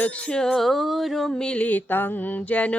চক্ষুরুমিলিতং যেন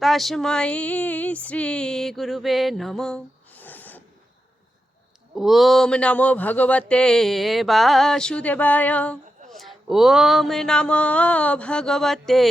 তস্मै শ্রীগুরুবে নমঃ। ওম নমো ভগবতে বাসুদেবায়। ওম নমো ভগবতে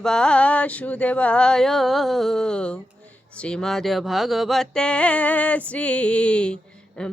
বাসুদেবায়। শ্রীমদ ভগবতে শ্রী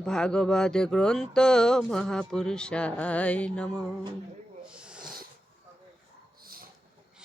ভাগবত গ্রন্থ মহাপুরুষায় নম।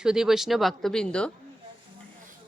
সুধী বৈষ্ণব ভক্তবৃন্দ,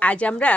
আজ আমরা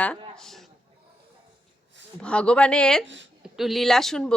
ভগবানের একটু লীলা শুনব,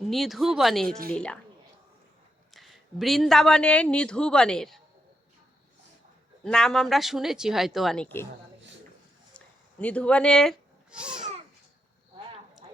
নিধুবনের লীলা। বৃন্দাবনের নিধুবনের নাম আমরা শুনেছি হয়তো অনেকে। নিধুবনের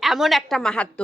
এমন একটা মাহাত্ম,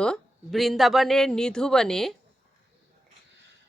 বৃন্দাবনের নিধুবনে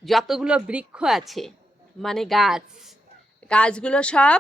যতগুলো বৃক্ষ আছে মানে গাছ গাছগুলো সব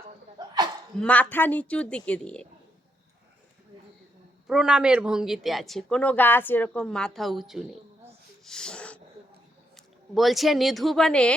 মাথা নিচুর দিকে দিয়ে প্রণামের ভঙ্গিতে আছে। কোনো গাছ এরকম মাথা উঁচু নেই। বলছে, নিধুবনে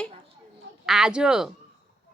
আজও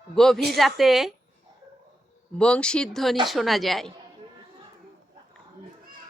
গভীর রাতে বংশীর ধ্বনি শোনা যায়।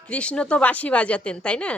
কৃষ্ণ তো বাঁশি বাজাতেন, তাই না?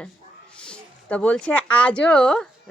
তা বলছে, আজও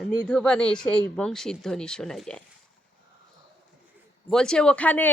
নিধুবনে সেই বংশীর ধ্বনি শোনা যায়। বলছে ওখানে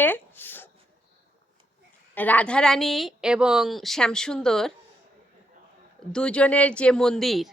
রাধারানী এবং শ্যামসুন্দর দুজনের যে মন্দির,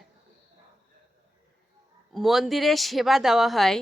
মন্দিরে সেবা দেওয়া হয়।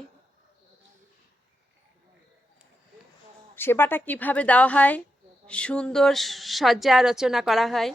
সেবাটা কীভাবে দেওয়া হয়? সুন্দর সজ্জা রচনা করা হয়।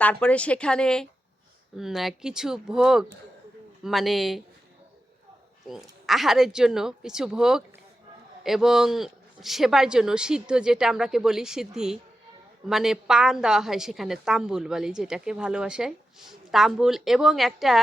তারপরে সেখানে কিছু ভোগ মানে আহারের জন্য কিছু ভোগ এবং সেবার জন্য সিদ্ধ যেটা আমরাকে বলি সিদ্ধি মানে পান দেওয়া হয় সেখানে, তাম্বুল বলি, যেটাকে ভালোবাসায়। তাম্বুল এবং একটা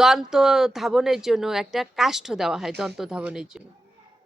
দন্ত ধাবনের জন্য একটা কাষ্ঠ দেওয়া হয়, দন্ত ধাবনের জন্য,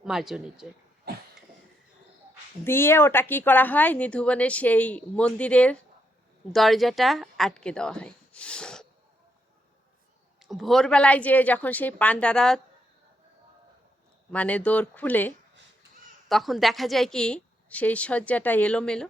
মার্জনের জন্য। দিয়ে ওটা কি করা হয়? নিধুবনের সেই মন্দিরের দরজাটা আটকে দেওয়া হয়। ভোরবেলায় যে যখন সেই পান্ডারা মানে দোর খুলে তখন দেখা যায় কি সেই সজ্জাটা এলোমেলো।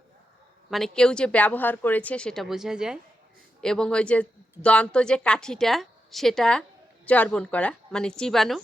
মানে কেউ যে ব্যবহার করেছে সেটা বোঝা যায় এবং ওই যে দন্ত যে কাঠিটা সেটা চর্বণ করা মানে চিবানো।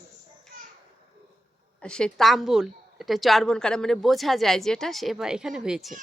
সেই তাম্বুল, এটা চর্বণ করা মানে বোঝা যায় যে এটা সে এখানে হয়েছে।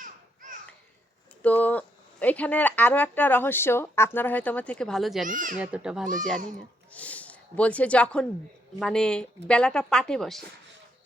তো এখানের আরও একটা রহস্য আপনারা হয়তো আমার থেকে ভালো জানেন, আমি এতটা ভালো জানি না। বলছে যখন মানে বেলাটা পাটে বসে,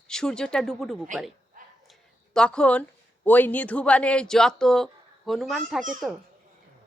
সূর্যটা ডুবুডুবু করে। তখন ওই নিধুবানে যত হনুমান থাকে তো,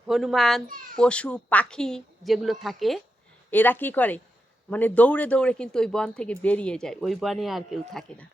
হনুমান, পশু, পাখি যেগুলো থাকে, এরা কি করে? মানে দৌড়ে দৌড়ে কিন্তু ওই বন থেকে বেরিয়ে যায়, ওই বনে আর কেউ থাকে না।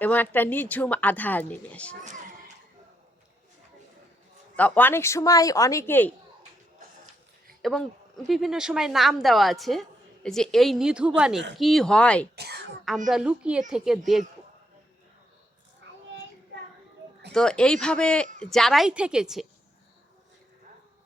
এবং একটা নিঝুম আধার নেমে আসে। তা অনেক সময় অনেকেই এবং বিভিন্ন সময় নাম দেওয়া আছে যে এই নিধুবনে কি হয়, আমরা লুকিয়ে থেকে দেখব। তো এইভাবে যারাই থেকেছে,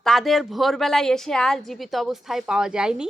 তাদের ভোরবেলায় এসে আর জীবিত অবস্থায় পাওয়া যায়নি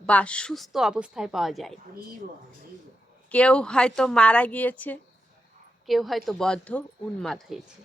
বা সুস্থ অবস্থায় পাওয়া যায়নি। কেউ হয়তো মারা গিয়েছে, কেউ হয়তো বদ্ধ, উন্মাদ হয়েছে।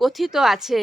কথিত আছে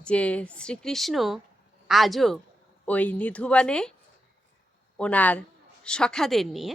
যে শ্রীকৃষ্ণ আজও ওই নিধুবানে ওনার সখাদের নিয়ে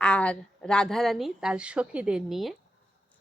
আর রাধারানী তার সখীদের নিয়ে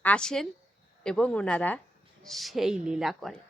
আসেন এবং ওনারা সেই লীলা করেন।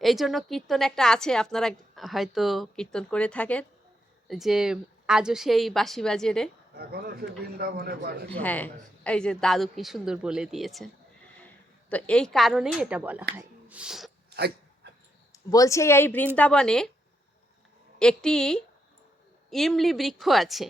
এই জন্য কীর্তন একটা আছে আপনারা হয়তো কীর্তন করে থাকেন যে আজও সেই বাঁশি বাজে রে। এখনও সে বৃন্দাবনে বাস করে। হ্যাঁ এই যে দাদু কি সুন্দর বলে দিয়েছে তো এই কারণেই এটা বলা হয়। বলছে এই বৃন্দাবনে একটি ইমলি বৃক্ষ আছে।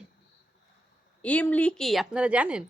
ইমলি কি আপনারা জানেন?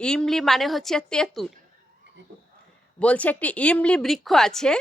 ইমলি মানে হচ্ছে তেঁতুল। বলছে একটি ইমলি বৃক্ষ আছে।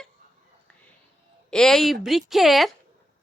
এই বৃক্ষের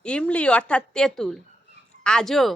ইমলি অর্থাৎ তেঁতুল আজও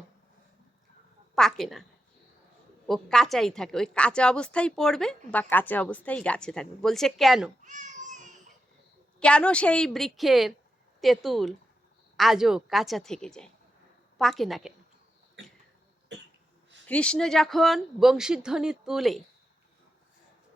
পাকে না। ও কাঁচাই থাকে ওই কাঁচা অবস্থায় পড়বে বা কাঁচা অবস্থায় গাছে থাকবে। বলছে কেন? কেন সেই বৃক্ষের তেঁতুল আজও কাঁচা থেকে যায়? পাকে না কেন? কৃষ্ণ যখন বংশীধ্বনি তুলে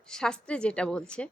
শাস্ত্রে যেটা বলছে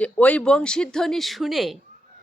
যে ওই বংশীধ্বনি শুনে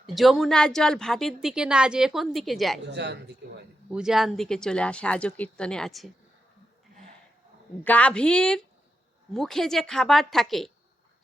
যমুনার জল ভাটির দিকে না যে কোন দিকে যায়? উজান দিকে চলে আসে আজও কীর্তনে আছে। গাভীর মুখে যে খাবার থাকে,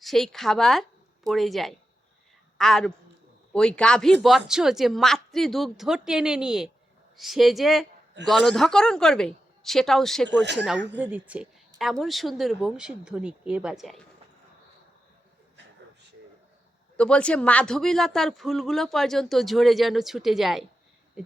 সেই খাবার পড়ে যায়। আর ওই গাভী বৎস যে মাতৃদুগ্ধ টেনে নিয়ে সে যে গলধকরণ করবে, সেটাও সে করছে না, উগড়ে দিচ্ছে। এমন সুন্দর বংশীর ধ্বনি কে বাজায়? তো বলছে, মাধবীলতার ফুলগুলো পর্যন্ত ঝরে যেন ছুটে যায়।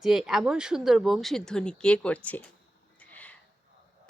যে এমন সুন্দর বংশীর ধ্বনি কে করছে?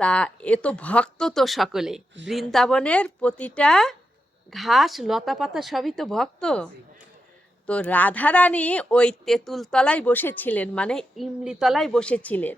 তা এ তো ভক্ত তো সকলে। বৃন্দাবনের প্রতিটা ঘাস লতা পাতা সবই তো ভক্ত। তো রাধারানী ওই তেঁতুল তলায় বসেছিলেন মানে ইমলি তলায় বসেছিলেন।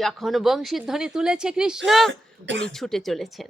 যখন বংশীধ্বনি তুলেছে কৃষ্ণ, উনি ছুটে চলেছেন।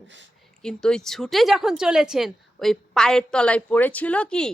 কিন্তু ওই ছুটে যখন চলেছেন, ওই পায়ের তলায় পড়েছিল কি?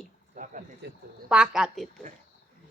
পাকা তেঁতুল।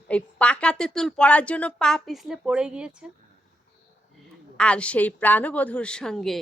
এই পাকা তেঁতুল পড়ার জন্য পা পিছলে পড়ে গিয়েছেন আর সেই প্রাণবধূর সঙ্গে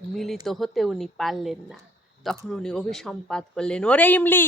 মিলিত হতে উনি পারলেন না। তখন উনি অভিসম্পাদ করলেন, ওরে ইমলি,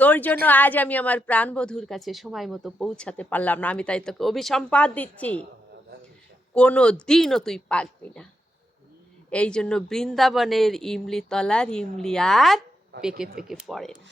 তোর জন্য আজ আমি আমার প্রাণবধূর কাছে সময় মতো পৌঁছাতে পারলাম না, আমি তাই তোকে অভিসম্পাদ দিচ্ছি। কোনো দিনও তুই পাকবি না। এই জন্য বৃন্দাবনের ইমলি তলার ইমলি আর পেকে পেকে পড়ে না।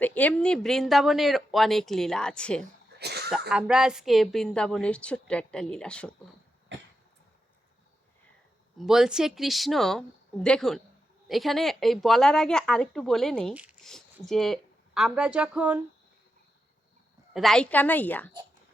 তো এমনি বৃন্দাবনের অনেক লীলা আছে। তো আমরা আজকে বৃন্দাবনের ছোট্ট একটা লীলা শুনব। বলছে কৃষ্ণ, দেখুন, এখানে এই বলার আগে আরেকটু বলে নেই যে আমরা যখন রাইকানাইয়া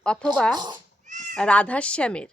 অথবা রাধাশ্যামের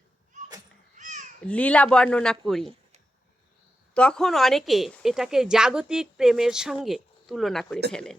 লীলা বর্ণনা করি, তখন অনেকে এটাকে জাগতিক প্রেমের সঙ্গে তুলনা করে ফেলেন।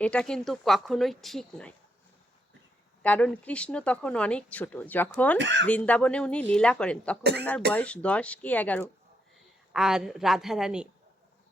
এটা কিন্তু কখনোই ঠিক নয়। কারণ কৃষ্ণ তখন অনেক ছোট। যখন বৃন্দাবনে উনি লীলা করেন, তখন ওনার বয়স দশ কি এগারো। আর রাধারানী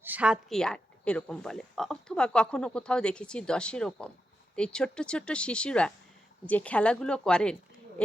সাত কি আট, এরকম বলে। অথবা কখনো কোথাও দেখেছি দশেরও কম। এই ছোট্ট ছোট্ট শিশুরা যে খেলাগুলো করেন,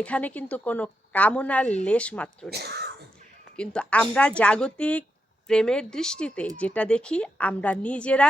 এখানে কিন্তু কোনো কামনার লেশ মাত্র নেই। কিন্তু আমরা জাগতিক প্রেমের দৃষ্টিতে যেটা দেখি, আমরা নিজেরা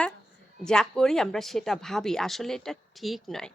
যা করি, আমরা সেটা ভাবি। আসলে এটা ঠিক নয়।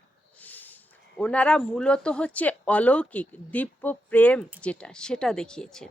ওনারা মূলত হচ্ছে অলৌকিক দিব্য প্রেম যেটা, সেটা দেখিয়েছেন।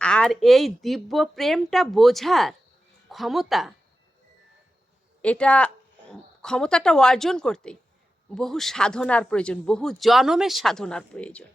আর এই দিব্য প্রেমটা বোঝার ক্ষমতা, এটা ক্ষমতাটা অর্জন করতে বহু সাধনার প্রয়োজন, বহু জনমের সাধনার প্রয়োজন।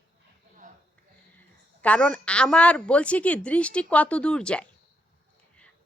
কারণ আমার বলছি কি, দৃষ্টি কত দূর যায়?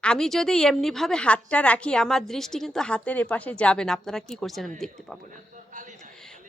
আমি যদি এমনিভাবে হাতটা রাখি, আমার দৃষ্টি কিন্তু হাতের এপাশে যাবে না। আপনারা কি করছেন আমি দেখতে পাবো না।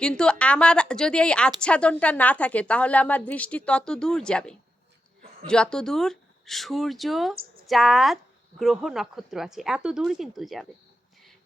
কিন্তু আমার যদি এই আচ্ছাদনটা না থাকে, তাহলে আমার দৃষ্টি তত দূর যাবে। যত দূর সূর্য, চাঁদ, গ্রহ, নক্ষত্র আছে, এত দূর কিন্তু যাবে।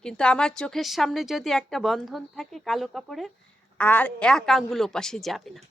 কিন্তু আমার চোখের সামনে যদি একটা বন্ধন থাকে কালো কাপড়ের, আর এক আঙ্গুল পাশে যাবে না।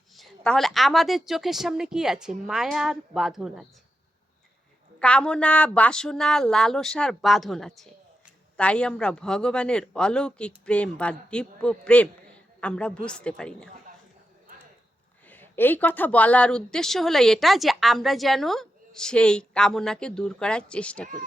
তাহলে আমাদের চোখের সামনে কি আছে? মায়ার বাঁধন আছে। কামনা, বাসনা, লালসার বাঁধন আছে। তাই আমরা ভগবানের অলৌকিক প্রেম বা দিব্য প্রেম আমরা বুঝতে পারি না। এই কথা বলার উদ্দেশ্য হলো এটা যে আমরা যেন সেই কামনাকে দূর করার চেষ্টা করি।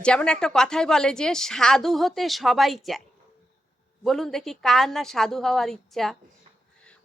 যেমন একটা কথাই বলে যে, সাধু হতে সবাই চায়। বলুন দেখি কার না সাধু হওয়ার ইচ্ছা?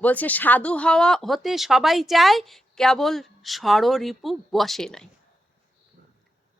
বলছে, সাধু হওয়া, হতে সবাই চায়, কেবল ষড়রিপু বসে নয়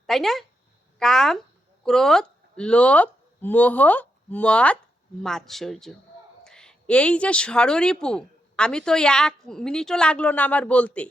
তাই না? কাম, ক্রোধ, লোভ, মোহ, মদ, মাৎসর্য। এই যে ষড়রিপু আমি তো এক মিনিটও লাগল না আমার বলতে।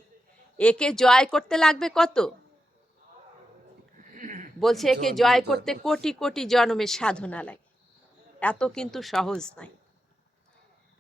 একে জয় করতে লাগবে কত? বলছে একে জয় করতে কোটি কোটি জন্মের সাধনা লাগে। এত কিন্তু সহজ নাই।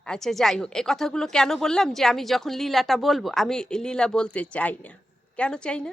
আচ্ছা যাই হোক এই কথাগুলো কেন বললাম যে আমি যখন লীলাটা বলব আমি লীলা বলতে চাই না। কেন চাই না?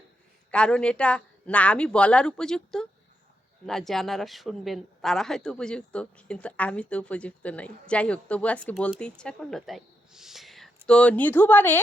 কারণ এটা না আমি বলার উপযুক্ত না জানারা শুনবেন, তারা হয়তো উপযুক্ত, কিন্তু আমি তো উপযুক্ত নাই। যাই হোক, তবু আজকে বলতে ইচ্ছা করল তাই। তো নিধুবানে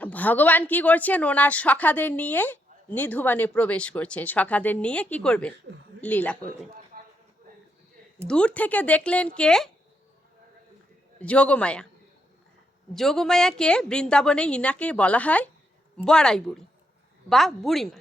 ভগবান কি করছেন? ওনার সখাদের নিয়ে নিধুবানে প্রবেশ করছেন। সখাদের নিয়ে কি করবেন? লীলা করবেন। দূর থেকে দেখলেন কে? যোগমায়া। যোগমায়াকে বৃন্দাবনে ইনাকে বলা হয় বড়াই বুড়ি বা বুড়িমা,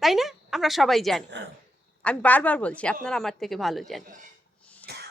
তাই না? আমরা সবাই জানি। আমি বারবার বলছি, আপনারা আমার থেকে ভালো জানি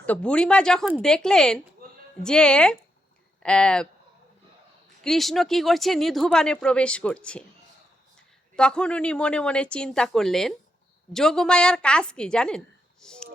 তো বুড়িমা যখন দেখলেন যে কৃষ্ণ কি করছে? নিধুবানে প্রবেশ করছে। তখন উনি মনে মনে চিন্তা করলেন, যোগমায়ার কাজ কি জানেন?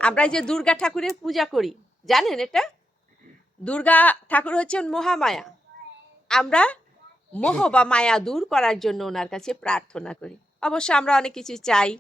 আমরা যে দুর্গা ঠাকুরের পূজা করি, জানেন এটা? দুর্গা ঠাকুর হচ্ছেন মহামায়া। আমরা মোহ বা মায়া দূর করার জন্য ওনার কাছে প্রার্থনা করি। অবশ্য আমরা অনেক কিছু চাই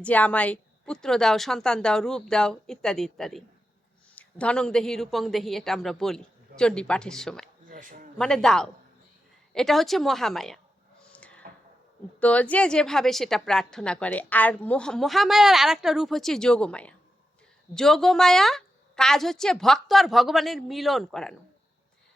যে আমায় পুত্র দাও, সন্তান দাও, রূপ দাও, ইত্যাদি ইত্যাদি। ধনং দেহি, রূপং দেহি, এটা আমরা বলি চণ্ডী পাঠের সময়। মানে দাও। এটা হচ্ছে মহামায়া। তো যে যেভাবে সেটা প্রার্থনা করে। আর মহা- মহামায়ার আর একটা রূপ হচ্ছে যোগমায়া। যোগমায়া কাজ হচ্ছে ভক্ত আর ভগবানের মিলন করানো।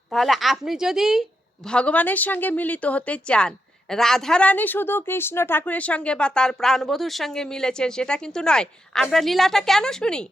তাহলে আপনি যদি ভগবানের সঙ্গে মিলিত হতে চান। রাধারানী শুধু কৃষ্ণ ঠাকুরের সঙ্গে বা তার প্রাণবধূর সঙ্গে মিলেছেন সেটা কিন্তু নয়। আমরা লীলাটা কেন শুনি?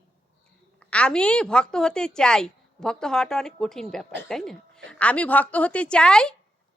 আমি ভক্ত হতে চাই। ভক্ত হওয়াটা অনেক কঠিন ব্যাপার, তাই না? আমি ভক্ত হতে চাই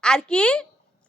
আর কি?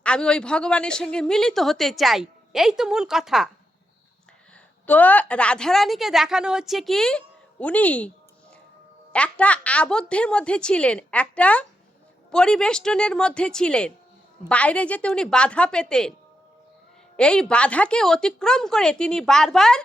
আমি ওই ভগবানের সঙ্গে মিলিত হতে চাই। এই তো মূল কথা। তো রাধারানীকে দেখানো হচ্ছে কি? উনি একটা আবদ্ধের মধ্যে ছিলেন। একটা পরিবেষ্টনের মধ্যে ছিলেন। বাইরে যেতে উনি বাধা পেতেন। এই বাধাকে অতিক্রম করে তিনি বারবার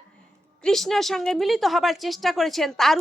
কৃষ্ণের সঙ্গে মিলিত হবার চেষ্টা করেছেন। তার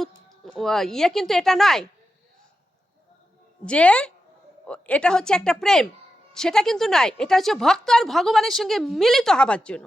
ইয়ে কিন্তু এটা নয় যে এটা হচ্ছে একটা প্রেম। সেটা কিন্তু নয়, এটা হচ্ছে ভক্ত আর ভগবানের সঙ্গে মিলিত হবার জন্য।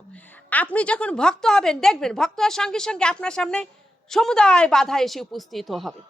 আপনি যখন ভক্ত হবেন, দেখবেন ভক্ত হওয়ার সঙ্গে সঙ্গে আপনার সামনে সমুদায় বাধা এসে উপস্থিত হবে।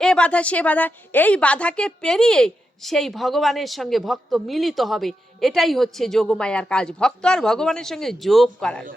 এ বাধা, সে বাধা, এই বাধাকে পেরিয়ে সেই ভগবানের সঙ্গে ভক্ত মিলিত হবে, এটাই হচ্ছে যোগমায়ার কাজ। ভক্ত আর ভগবানের সঙ্গে যোগ করানো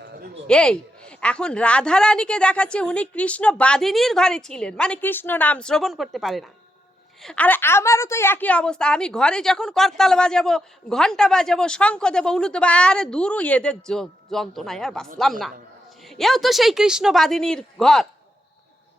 এই, এখন রাধারানীকে দেখাচ্ছে উনি কৃষ্ণ বাদিনীর ঘরে ছিলেন মানে কৃষ্ণ নাম শ্রবণ করতে পারে না। আর আমারও তো একই অবস্থা, আমি ঘরে যখন করতাল বাজাবো ঘণ্টা বাজাবো, শঙ্খ দেবো উলু দেবো, আরে দূরু এদের যন্ত্রণায় আর বাঁচলাম না। এও তো সেই কৃষ্ণ বাদিনীর ঘর।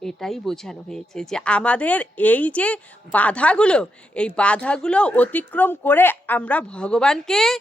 এটাই বোঝানো হয়েছে যে আমাদের এই যে বাধাগুলো, এই বাধাগুলো অতিক্রম করে আমরা ভগবানকে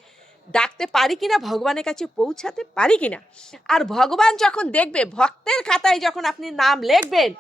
ডাকতে পারি কিনা, ভগবানের কাছে পৌঁছাতে পারি কিনা। আর ভগবান যখন দেখবে, ভক্তের খাতায় যখন আপনি নাম লিখবেন,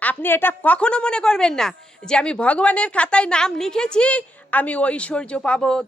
আপনি এটা কখনো মনে করবেন না যে আমি ভগবানের খাতায় নাম লিখেছি, আমি ঐশ্বর্য পাবো,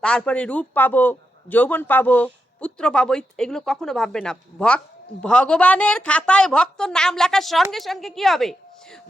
তারপরে রূপ পাবো, যৌবন পাবো, পুত্র পাবো এগুলো কখনো ভাববে না। ভক- ভগবানের খাতায় ভক্ত নাম লেখার সঙ্গে সঙ্গে কি হবে?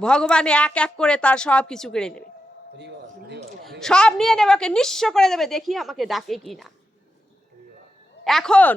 ভগবান এক এক করে তার সব কিছু কেড়ে নেবে। সব নিয়ে নেবে, ওকে নিঃস্ব করে দেবে, দেখি আমাকে ডাকে কি না এখন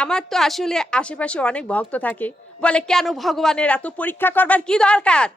আমার তো আসলে আশেপাশে অনেক ভক্ত থাকে, বলে কেন ভগবানের এত পরীক্ষা করবার কি দরকার?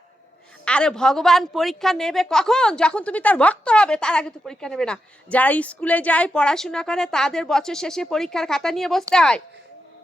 আরে ভগবান পরীক্ষা নেবে কখন? যখন তুমি তার ভক্ত হবে, তার আগে তো পরীক্ষা নেবে না। যারা স্কুলে যায়, পড়াশোনা করে, তাদের বছর শেষে পরীক্ষার খাতা নিয়ে বসতে হয়।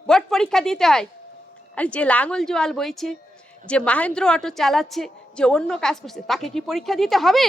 বোর্ড পরীক্ষা দিতে হয়। আর যে লাঙল জোয়াল বইছে, যে মাহেন্দ্র অটো চালাচ্ছে, যে অন্য কাজ করছে, তাকে কি পরীক্ষা দিতে হবে?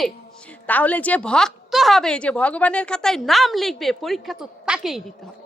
তাহলে যে ভক্ত হবে, যে ভগবানের খাতায় নাম লিখবে, পরীক্ষা তো তাকেই দিতে হবে।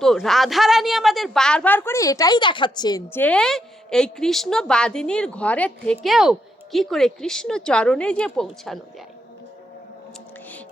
তো রাধারানী আমাদের বারবার করে এটাই দেখাচ্ছেন যে, এই কৃষ্ণ বাদিনীর ঘরে থেকেও কি করে কৃষ্ণ চরণে যে পৌঁছানো যায়।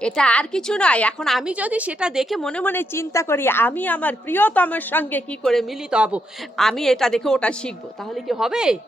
এটা আর কিছু নয়। এখন আমি যদি সেটা দেখে মনে মনে চিন্তা করি, আমি আমার প্রিয়তমের সঙ্গে কি করে মিলিত হব? আমি এটা দেখে ওটা শিখব। তাহলে কি হবে?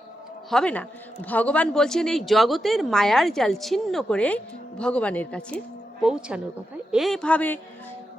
হবে না। ভগবান বলছেন, এই জগতের মায়ার জাল ছিন্ন করে ভগবানের কাছে পৌঁছানোর কথা। এইভাবে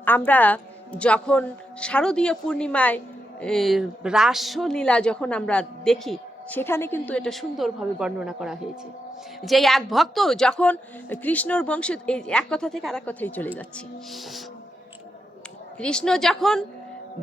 আমরা যখন শারদীয় পূর্ণিমায় রাসলীলা যখন আমরা দেখি সেখানে কিন্তু এটা সুন্দরভাবে বর্ণনা করা হয়েছে। যে এক ভক্ত যখন কৃষ্ণর বংশ, এই এক কথা থেকে আর এক কথাই চলে যাচ্ছে। কৃষ্ণ যখন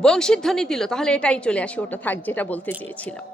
বংশীধ্বনি দিল, তাহলে এটাই চলে আসে, ওটা থাক, যেটা বলতে চেয়েছিলাম।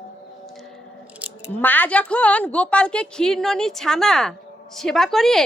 মা যখন গোপালকে ক্ষীরননি ছানা সেবা করিয়ে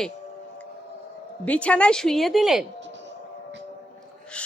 বিছানায় শুইয়ে দিলেন,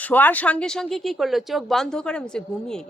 শোয়ার সঙ্গে সঙ্গে কি করল? চোখ বন্ধ করে মুছে ঘুমিয়ে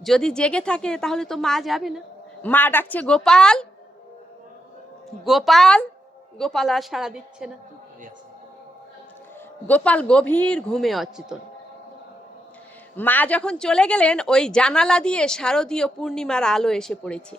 যদি জেগে থাকে, তাহলে তো মা যাবে না। মা ডাকছে, গোপাল! গোপাল! গোপাল আর সাড়া দিচ্ছে না গোপাল গভীর ঘুমে অচেতন। মা যখন চলে গেলেন, ওই জানালা দিয়ে শারদীয় পূর্ণিমার আলো এসে পড়েছে।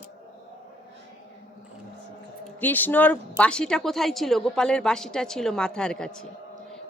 কৃষ্ণর বাসিটা কোথায় ছিল? গোপালের বাসিটা ছিল মাথার কাছে।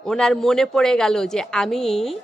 ওনার মনে পড়ে গেল যে, আমি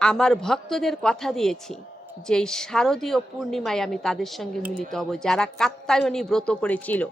আমার ভক্তদের কথা দিয়েছি। যে এই শারদীয় পূর্ণিমায় আমি তাদের সঙ্গে মিলিত হব, যারা কাত্তায়নী ব্রত করেছিল।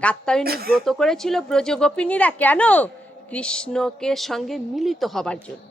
কাত্তায়নী ব্রত করেছিল ব্রজগোপিনীরা কেন? কৃষ্ণকে সঙ্গে মিলিত হবার জন্য।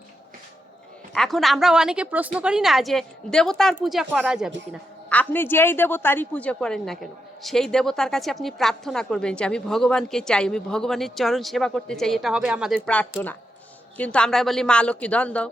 এখন আমরা অনেকে প্রশ্ন করি না যে দেবতার পূজা করা যাবে কিনা। আপনি যেই দেবতারই পূজা করেন না কেন, সেই দেবতার কাছে আপনি প্রার্থনা করবেন যে আমি ভগবানকে চাই, আমি ভগবানের চরণ সেবা করতে চাই, এটা হবে আমাদের প্রার্থনা। কিন্তু আমরা বলি, মা লক্ষ্মী দাও,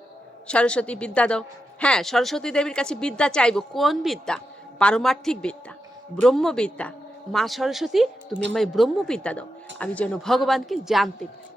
সরস্বতী বিদ্যা দাও হ্যাঁ সরস্বতী দেবীর কাছে বিদ্যা চাইব। কোন বিদ্যা? পারমার্থিক বিদ্যা, ব্রহ্মবিদ্যা। মা সরস্বতী, তুমি আমায় ব্রহ্মবিদ্যা দাও। আমি যেন ভগবানকে জানতে পারি।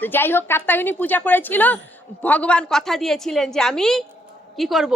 তো যাই হোক কাত্তায়নী পূজা করেছিল। ভগবান কথা দিয়েছিলেন যে, আমি কি করব?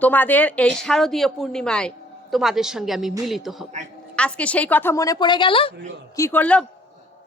তোমাদের এই শারদীয় পূর্ণিমায় তোমাদের সঙ্গে আমি মিলিত হব। আজকে সেই কথা মনে পড়ে গেল। কি করল?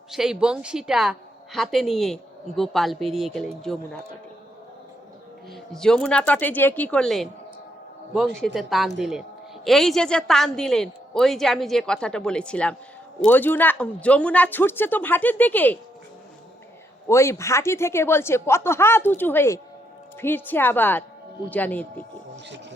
সেই বংশীটা হাতে নিয়ে গোপাল বেরিয়ে গেলেন যমুনা তটে। যমুনা তটে যেয়ে কি করলেন? বংশীতে টান দিলেন। এই যে যে টান দিলেন, ওই যে আমি যে কথাটা বলেছিলাম, অজুনা, যমুনা ছুটছে তো ভাটির দিকে। ওই ভাটি থেকে বলছে, কত হাত উঁচু হয়ে ফিরছে আবার উজানের দিকে।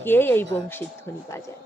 কে এই বংশীর ধ্বনি বাজায়?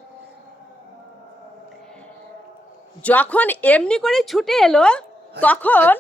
যখন এমনি করে ছুটে এলো, তখন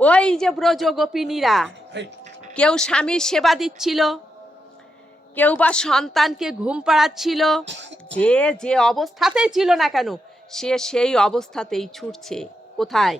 ওই যে ব্রজ গোপিনীরা কেউ স্বামীর সেবা দিচ্ছিল, কেউ বা সন্তানকে ঘুম পাড়াচ্ছিল, যে যে অবস্থাতেই ছিল না কেন, সে সেই অবস্থাতেই ছুটছে। কোথায়?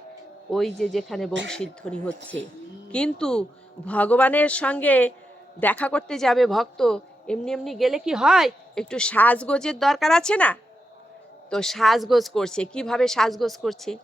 ওই যে যেখানে বংশীর ধ্বনি হচ্ছে। কিন্তু ভগবানের সঙ্গে দেখা করতে যাবে ভক্ত, এমনি এমনি গেলে কি হয়? একটু সাজগোজের দরকার আছে না? তো সাজগোজ করছে। কীভাবে সাজগোজ করছে?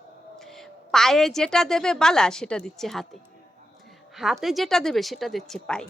পায়ে যেটা দেবে বালা, সেটা দিচ্ছে হাতে। হাতে যেটা দেবে সেটা দিচ্ছে পায়ে।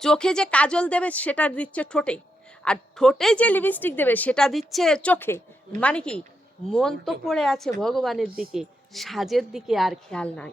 চোখে যে কাজল দেবে সেটা দিচ্ছে ঠোঁটে। আর ঠোঁটে যে লিপস্টিক দেবে সেটা দিচ্ছে চোখে। মানে কি? মন তো পড়ে আছে ভগবানের দিকে, সাজের দিকে আর খেয়াল নাই।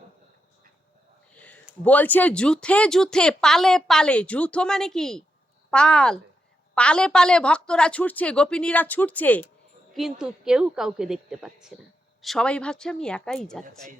বলছে জুথে জুথে পালে পালে। জুথ মানে কি? পাল। পালে পালে ভক্তরা ছুটছে, গোপিনীরা ছুটছে। কিন্তু কেউ কাউকে দেখতে পাচ্ছে না। সবাই ভাবছে আমি একাই যাচ্ছি।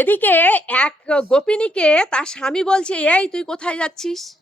এদিকে এক গোপিনীকে তার স্বামী বলছে, এই, তুই কোথায় যাচ্ছিস?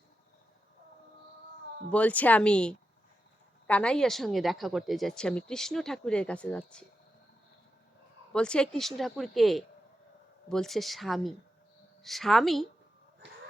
বলছে, আমি কানাইয়ার সঙ্গে দেখা করতে যাচ্ছি। আমি কৃষ্ণ ঠাকুরের কাছে যাচ্ছি। বলছে কৃষ্ণ ঠাকুর কে? বলছে, স্বামী। স্বামী?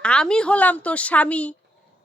আমি হলাম তোর স্বামী।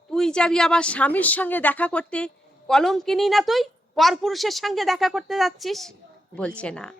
তুই যাবি আবার স্বামীর সঙ্গে দেখা করতে? কলম কিনি না তুই? পরপুরুষের সঙ্গে দেখা করতে যাচ্ছিস? বলছে, না।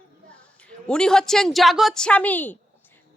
উনি হচ্ছেন জগৎ স্বামী।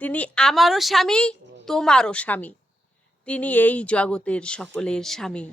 তিনি আমারও স্বামী, তোমারও স্বামী। তিনি এই জগতের সকলের স্বামী।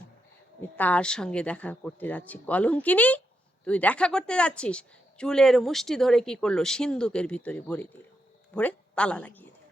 তার সঙ্গে দেখা করতে যাচ্ছি। কলঙ্কিনী, তুই দেখা করতে যাচ্ছিস? চুলের মুষ্টি ধরে কি করল? সিন্ধুকের ভিতরে ভরে দিল। ভরে তালা লাগিয়ে দিল।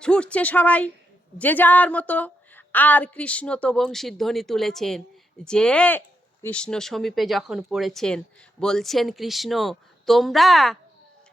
ছুটছে সবাই, যে যার মতো। আর কৃষ্ণ তো বংশীর ধ্বনি তুলেছেন। যে কৃষ্ণ সমীপে যখন পড়েছেন, বলছেন, কৃষ্ণ, তোমরা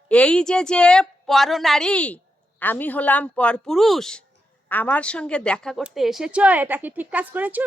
এই যে যে পরনারী। আমি হলাম পরপুরুষ। আমার সঙ্গে দেখা করতে এসেছ? এটা কি ঠিক কাজ করেছ?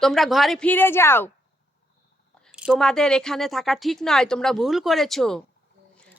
তোমরা ঘরে ফিরে যাও। তোমাদের এখানে থাকা ঠিক নয়, তোমরা ভুল করেছ।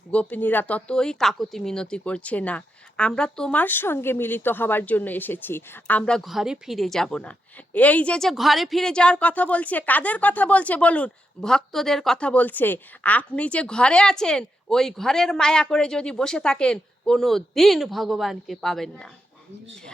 গোপিনীরা ততই কাকতি মিনতি করছে না। আমরা তোমার সঙ্গে মিলিত হবার জন্য এসেছি। আমরা ঘরে ফিরে যাব না। এই যে যে ঘরে ফিরে যাওয়ার কথা বলছে, কাদের কথা বলছে বলুন? ভক্তদের কথা বলছে। আপনি যে ঘরে আছেন, ওই ঘরের মায়া করে যদি বসে থাকেন, কোনো দিন ভগবানকে পাবেন না।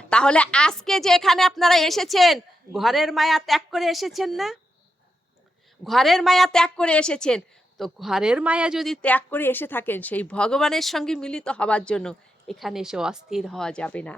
তাহলে আজকে যে এখানে আপনারা এসেছেন, ঘরের মায়া ত্যাগ করে এসেছেন না? ঘরের মায়া ত্যাগ করে এসেছেন, তো ঘরের মায়া যদি ত্যাগ করে এসে থাকেন, সেই ভগবানের সঙ্গে মিলিত হবার জন্য এখানে এসে অস্থির হওয়া যাবে না।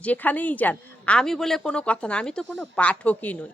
যেখানেই যান। আমি বলে কোনো কথা না। আমি তো কোনো পাঠকই নই।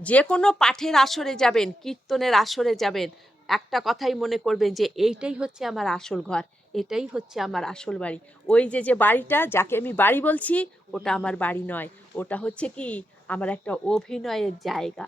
যে কোনো পাঠের আসরে যাবেন, কীর্তনের আসরে যাবেন, একটা কথাই মনে করবেন যে, এইটাই হচ্ছে আমার আসল ঘর, এটাই হচ্ছে আমার আসল বাড়ি। ওই যে যে বাড়িটা, যাকে আমি বাড়ি বলছি, ওটা আমার বাড়ি নয়। ওটা হচ্ছে কি? আমার একটা অভিনয়ের জায়গা।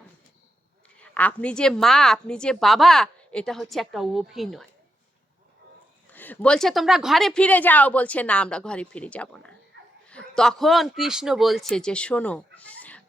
আপনি যে মা, আপনি যে বাবা, এটা হচ্ছে একটা অভিনয়। বলছে, তোমরা ঘরে ফিরে যাও। বলছে, না, আমরা ঘরে ফিরে যাব না। তখন কৃষ্ণ বলছে যে, শোনো,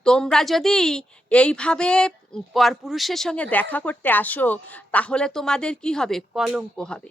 তোমরা যদি এইভাবে পরপুরুষের সঙ্গে দেখা করতে আসো, তাহলে তোমাদের কি হবে? কলঙ্ক হবে।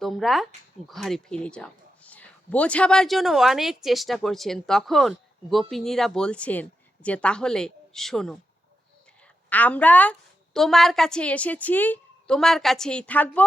তোমরা ঘরে ফিরে যাও। বোঝাবার জন্য অনেক চেষ্টা করছেন। তখন গোপিনীরা বলছেন যে, তাহলে শোনো, আমরা তোমার কাছে এসেছি তোমার কাছেই থাকব,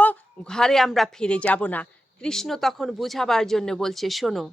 ঘরে আমরা ফিরে যাব না। কৃষ্ণ তখন বুঝাবার জন্য বলছে, শোনো,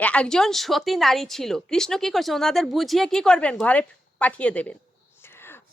একজন সতী নারী ছিল। কৃষ্ণ কি করছে ওনাদের বুঝিয়ে কি করবেন? ঘরে পাঠিয়ে দেবেন।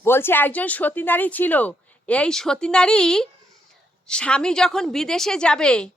বলছে, একজন সতী নারী ছিল। এই সতী নারী স্বামী যখন বিদেশে যাবে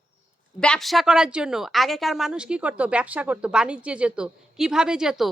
ব্যবসা করার জন্য, আগেকার মানুষ কি করতো? ব্যবসা করতো, বাণিজ্যে যেত, কীভাবে যেত?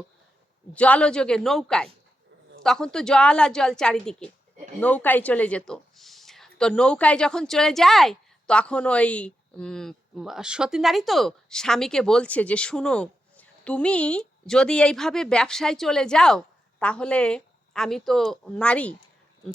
জলযোগে, নৌকায়। তখন তো জল আর জল চারিদিকে, নৌকায় চলে যেত। তো নৌকায় যখন চলে যায়, তখন ওই সতী নারী তো স্বামীকে বলছে যে, শুনো, তুমি যদি এইভাবে ব্যবসায় চলে যাও, তাহলে আমি তো নারী,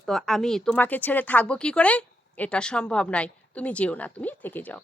তো আমি তোমাকে ছেড়ে থাকব কি করে? এটা সম্ভব নয়, তুমি যেও না, তুমি থেকে যাও।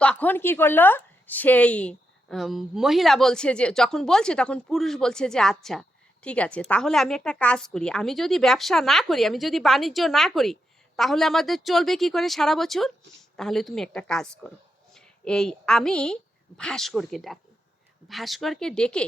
তখন কি করল? সেই মহিলা বলছে যে, যখন বলছে, তখন পুরুষ বলছে যে আচ্ছা ঠিক আছে, তাহলে আমি একটা কাজ করি। আমি যদি ব্যবসা না করি, আমি যদি বাণিজ্য না করি, তাহলে আমাদের চলবে কি করে সারা বছর? তাহলে তুমি একটা কাজ করো। এই আমি ভাস্করকে ডাকি। ভাস্করকে ডেকে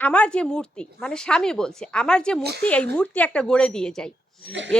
আমার যে মূর্তি মানে স্বামী বলছে, আমার যে মূর্তি, এই মূর্তি একটা গড়ে দিয়ে যাই।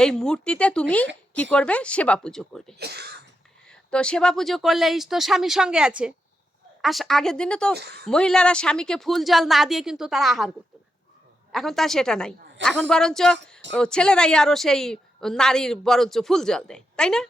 এই মূর্তিতে তুমি কি করবে? সেবা পুজো করবে। তো সেবা পুজো করলে তো স্বামীর সঙ্গে আছে। আর আগের দিনে তো মহিলারা স্বামীকে ফুল জল না দিয়ে কিন্তু তারা আহার করতো। এখন তার সেটা নাই। এখন বরঞ্চ ছেলেরাই আরও সেই নারীর বরঞ্চ ফুল জল দেয়, তাই না?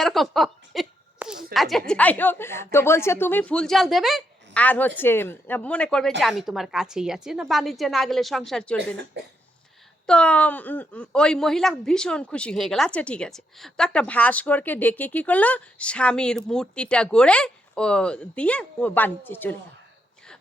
এরকম আচ্ছা যাই হোক, তো বলছে তুমি ফুল জল দেবে, আর হচ্ছে মনে করবে যে আমি তোমার কাছেই আছি, না বাণিজ্যে না গেলে সংসার চলবে না। তো ওই মহিলা ভীষণ খুশি হয়ে গেল। আচ্ছা ঠিক আছে। তো একটা ভাস্করকে ডেকে কি করল? স্বামীর মূর্তিটা গড়ে ও দিয়ে ও বাণিজ্যে চলে গেল।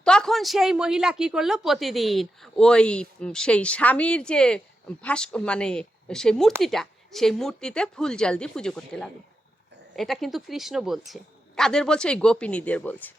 তখন সেই মহিলা কি করল প্রতিদিন ওই সেই স্বামীর যে ভাস্ক মানে সেই মূর্তিটা, সেই মূর্তিতে ফুল জল দিয়ে পুজো করতে লাগল। এটা কিন্তু কৃষ্ণ বলছে। কাদের বলছে? ওই গোপিনীদের বলছে।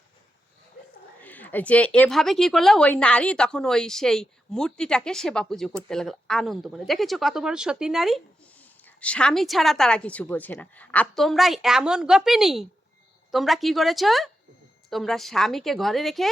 যে এভাবে কি করল? ওই নারী তখন ওই সেই মূর্তিটাকে সেবা পুজো করতে লাগল। আনন্দ মনে। দেখেছ কত বড় সতী নারী? স্বামী ছাড়া তারা কিছু বোঝে না। আর তোমরা এমন গোপিনী! তোমরা কি করেছ? তোমরা স্বামীকে ঘরে রেখে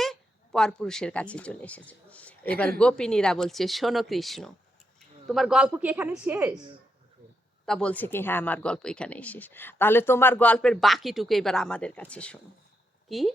পরপুরুষের কাছে চলে এসেছে। এবার গোপিনীরা বলছে শোনো কৃষ্ণ তোমার গল্প কি এখানে শেষ? তা বলছে কি হ্যাঁ আমার গল্প এখানেই শেষ। তাহলে তোমার গল্পের বাকিটুকু এবার আমাদের কাছে শোনো। কি?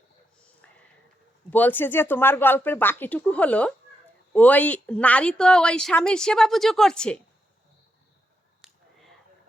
বলছে যে তোমার গল্পের বাকিটুকু হলো ওই নারী তো ওই স্বামীর সেবা পুজো করছে।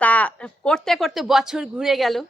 তা করতে করতে বছর ঘুরে গেল।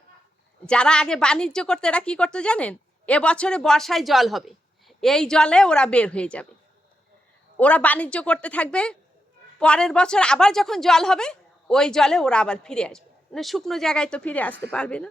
যারা আগে বাণিজ্য করতে এরা কি করতে জানেন? এ বছরে বর্ষায় জল হবে। এই জলে ওরা বের হয়ে যাবে। ওরা বাণিজ্য করতে থাকবে। পরের বছর আবার যখন জল হবে ওই জলে ওরা আবার ফিরে আসবে। মানে শুকনো জায়গায় তো ফিরে আসতে পারবে না।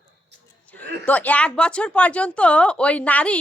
তো এক বছর পর্যন্ত ওই নারী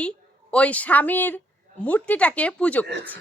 ওই স্বামীর মূর্তিটাকে পুজো করছে।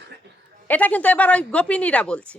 এটা কিন্তু এবার ওই গোপিনীরা বলছে।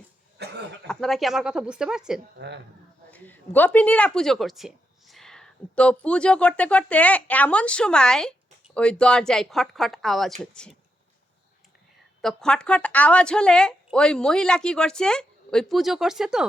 আপনারা কি আমার কথা বুঝতে পারছেন? গোপিনীরা পুজো করছে। তো পুজো করতে করতে এমন সময় ওই দরজায় খটখট আওয়াজ হচ্ছে। তো খটখট আওয়াজ হলে ওই মহিলা কি করছে? ওই পুজো করছে তো?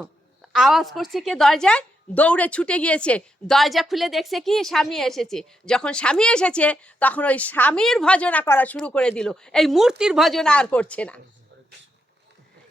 আওয়াজ করছে কে দরজায়? দৌড়ে ছুটে গিয়েছে। দরজা খুলে দেখছে কি? স্বামী এসেছে। যখন স্বামী এসেছে, তখন ওই স্বামীর ভজনা করা শুরু করে দিল। এই মূর্তির ভজনা আর করছে না।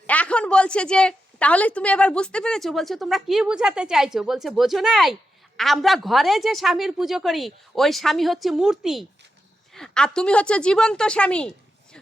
এখন বলছে যে, তাহলে তুমি এবার বুঝতে পেরেছ? বলছে, তোমরা কি বুঝাতে চাইছো? বলছে, বোঝো নাই। আমরা ঘরে যে স্বামীর পুজো করি, ওই স্বামী হচ্ছে মূর্তি। আর তুমি হচ্ছে জীবন্ত স্বামী।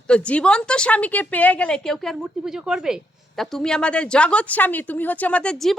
তো জীবন্ত স্বামীকে পেয়ে গেলে কেউ কি আর মূর্তি পুজো করবে? তা তুমি আমাদের জগৎ স্বামী, তুমি হচ্ছে আমাদের জীব,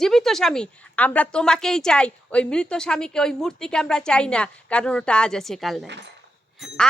জীবিত স্বামী। আমরা তোমাকেই চাই, ওই মৃত স্বামীকে, ওই মূর্তিকে আমরা চাই না, কারণ ওটা আজ আছে, কাল নাই।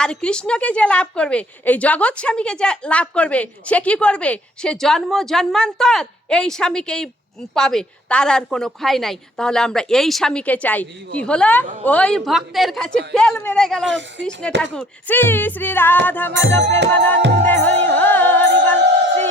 আর কৃষ্ণকে যে লাভ করবে, এই জগৎ স্বামীকে যে লাভ করবে, সে কি করবে? সে জন্ম জন্মান্তর এই স্বামীকেই পাবে, তার আর কোনো ক্ষয় নাই। তাহলে আমরা এই স্বামীকে চাই। কি হলো? ওই ভক্তের কাছে তেল মেরে গেল কৃষ্ণ ঠাকুর। শ্রী শ্রী রাধা মাধব প্রেমানন্দে হরি হরি বল। শ্রী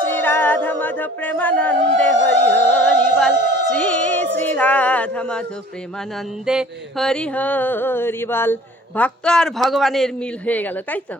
শ্রী রাধা মাধব প্রেমানন্দে হরি হরি বল। শ্রী শ্রী রাধা মাধব প্রেমানন্দে হরি হরি বল। ভক্ত আর ভগবানের মিল হয়ে গেল, তাই তো?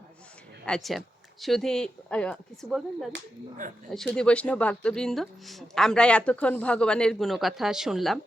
আচ্ছা। শুধু কিছু বলবেন দাদা? শুধু বৈষ্ণব ভক্তবৃন্দ, আমরা এতক্ষণ ভগবানের গুণকথা শুনলাম।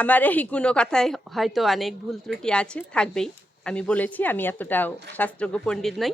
আমার এই গুণকথায় হয়তো অনেক ভুল ত্রুটি আছে, থাকবেই। আমি বলেছি, আমি এতটাও শাস্ত্রজ্ঞ পণ্ডিত নই।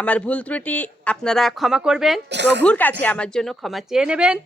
আমার ভুল ত্রুটি আপনারা ক্ষমা করবেন, প্রভুর কাছে আমার জন্য ক্ষমা চেয়ে নেবেন।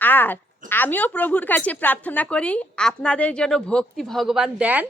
আর আমিও প্রভুর কাছে প্রার্থনা করি, আপনাদের জন্য ভক্তি ভগবান দেন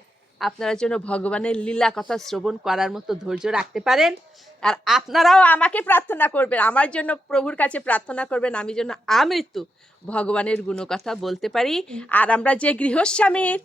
আপনারা যেন ভগবানের লীলা কথা শ্রবণ করার মতো ধৈর্য রাখতে পারেন। আর আপনারাও আমাকে প্রার্থনা করবেন, আমার জন্য প্রভুর কাছে প্রার্থনা করবেন, আমি যেন আমৃত্যু ভগবানের গুণকথা বলতে পারি। আর আমরা যে গৃহস্বামীর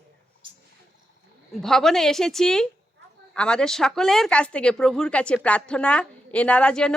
ভবনে এসেছি, আমাদের সকলের কাছ থেকে প্রভুর কাছে প্রার্থনা, এনারা যেন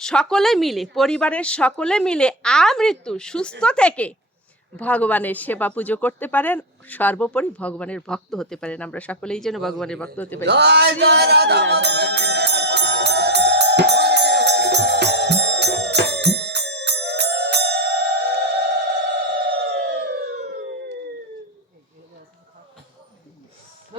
সকলে মিলে, পরিবারের সকলে মিলে আমৃত্যু সুস্থ থেকে ভগবানের সেবা পুজো করতে পারেন সর্বোপরি ভগবানের ভক্ত হতে পারেন। আমরা সকলেই যেন ভগবানের ভক্ত হতে পারি। জয় জয় রাধা মাধব।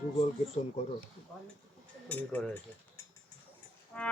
যুগল কীর্তন করো। এই করে Çok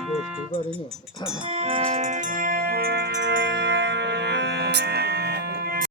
hoş, güzel değil mi?